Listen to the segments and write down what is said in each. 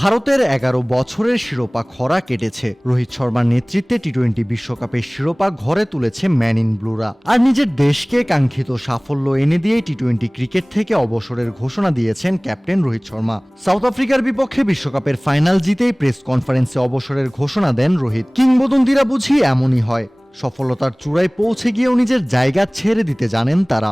ভারতের এগারো বছরের শিরোপা খরা কেটেছে। রোহিত শর্মার নেতৃত্বে টি টোয়েন্টি বিশ্বকাপের শিরোপা ঘরে তুলেছে ম্যান ইন ব্লুরা। আর নিজের দেশকে কাঙ্ক্ষিত সাফল্য এনে দিয়ে টি টোয়েন্টি ক্রিকেট থেকে অবসরের ঘোষণা দিয়েছেন ক্যাপ্টেন রোহিত শর্মা। সাউথ আফ্রিকার বিপক্ষে বিশ্বকাপের ফাইনাল জিতেই প্রেস কনফারেন্সে অবসরের ঘোষণা দেন রোহিত। কিংবদন্তিরা বুঝি এমনই হয়। সফলতার চূড়ায় পৌঁছে গিয়েও নিজের জায়গা ছেড়ে দিতে জানেন তারা।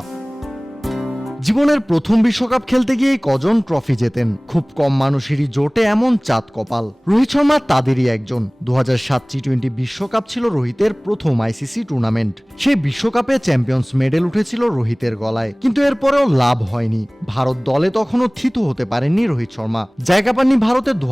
জীবনের প্রথম বিশ্বকাপ খেলতে গিয়ে কজন ট্রফি জেতেন? খুব কম মানুষেরই জোটে এমন চাঁদ কপাল। রোহিত শর্মা তাদেরই একজন। দু সাত টোয়েন্টি বিশ্বকাপ ছিল রোহিতের প্রথম আইসিসি টুর্নামেন্ট সেই বিশ্বকাপে চ্যাম্পিয়ন্স মেডেল উঠেছিল রোহিতের গলায়। কিন্তু এরপরেও লাভ হয়নি। ভারত দলে তখনও থিত হতে পারেননি রোহিত শর্মা। জায়গা পাননি ভারতের দু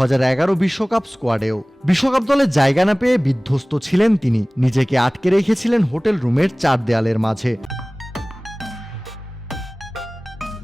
বিশ্বকাপ স্কোয়াডেও বিশ্বকাপ দলে জায়গা না পেয়ে বিধ্বস্ত ছিলেন তিনি। নিজেকে আটকে রেখেছিলেন হোটেল রুমের চার দেয়ালের মাঝে।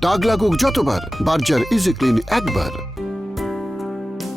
দাগ লাগুক যতবার, বার্জার ইজি ক্লিন একবার।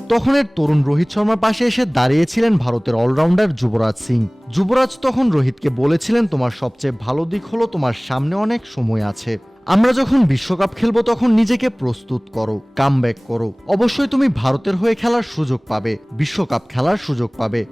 তখনের তরুণ রোহিত শর্মার পাশে এসে দাঁড়িয়েছিলেন ভারতের অলরাউন্ডার যুবরাজ সিং। যুবরাজ তখন রোহিতকে বলেছিলেন, তোমার সবচেয়ে ভালো দিক হলো তোমার সামনে অনেক সময় আছে। আমরা যখন বিশ্বকাপ খেলব তখন নিজেকে প্রস্তুত করো কাম করো। অবশ্যই তুমি ভারতের হয়ে খেলার সুযোগ পাবে, বিশ্বকাপ খেলার সুযোগ পাবে।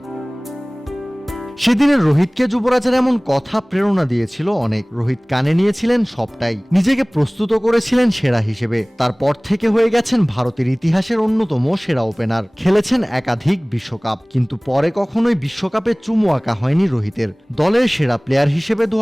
সেদিনের রোহিতকে যুবরাজের এমন কথা প্রেরণা দিয়েছিল অনেক। রোহিত কানে নিয়েছিলেন সবটাই। নিজেকে প্রস্তুত করেছিলেন সেরা হিসেবে। তারপর থেকে হয়ে গেছেন ভারতের ইতিহাসের অন্যতম সেরা ওপেনার। খেলেছেন একাধিক বিশ্বকাপ। কিন্তু পরে কখনোই বিশ্বকাপে চুমু আঁকা হয়নি রোহিতের। দলের সেরা প্লেয়ার হিসেবে দু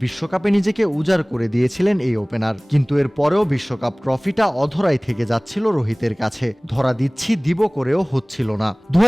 বিশ্বকাপে নিজেকে উজাড় করে দিয়েছিলেন এই ওপেনার। কিন্তু এর পরেও বিশ্বকাপ ট্রফিটা অধরাই থেকে যাচ্ছিল রোহিতের কাছে। ধরা দিচ্ছি দিব করেও হচ্ছিল না। দু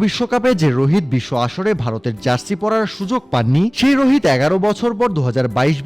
বিশ্বকাপে যে রোহিত বিশ্ব আসরে ভারতের জার্সি পরার সুযোগ পাননি, সেই রোহিত এগারো বছর পর দু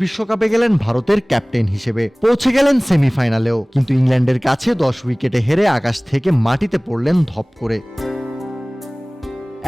বিশ্বকাপে গেলেন ভারতের ক্যাপ্টেন হিসেবে। পৌঁছে গেলেন সেমিফাইনালেও, কিন্তু ইংল্যান্ডের কাছে দশ উইকেটে হেরে আকাশ থেকে মাটিতে পড়লেন ধপ করে।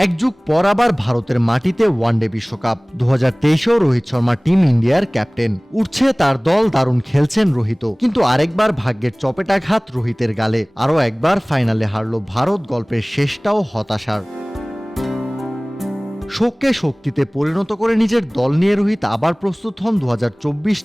এক যুগ পর আবার ভারতের মাটিতে ওয়ানডে বিশ্বকাপ। দু হাজার তেইশেও রোহিত শর্মা টিম ইন্ডিয়ার ক্যাপ্টেন। উঠছে তার দল, দারুণ খেলছেন রোহিত কিন্তু আরেকবার ভাগ্যের চপেটাঘাত রোহিতের গালে। আরও একবার ফাইনালে হারল ভারত, গল্পের শেষটাও হতাশার। শোককে শক্তিতে পরিণত করে নিজের দল নিয়ে রোহিত আবার প্রস্তুত হন দু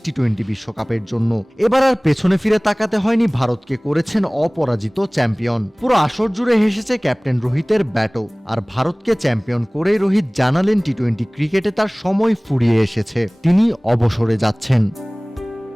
টি টোয়েন্টি বিশ্বকাপের জন্য। এবার আর পেছনে ফিরে তাকাতে হয়নি ভারতকে করেছেন অপরাজিত চ্যাম্পিয়ন। পুরো আসর জুড়ে হেসেছে ক্যাপ্টেন রোহিতের ব্যাটও। আর ভারতকে চ্যাম্পিয়ন করেই রোহিত জানালেন টি টোয়েন্টি ক্রিকেটে তার সময় ফুরিয়ে এসেছে। তিনি অবসরে যাচ্ছেন।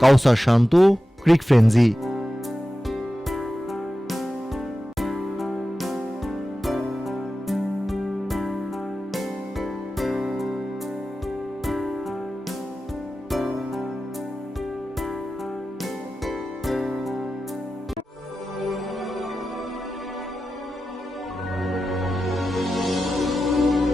কাউসার শান্ত, ক্রিক ফ্রেঞ্জি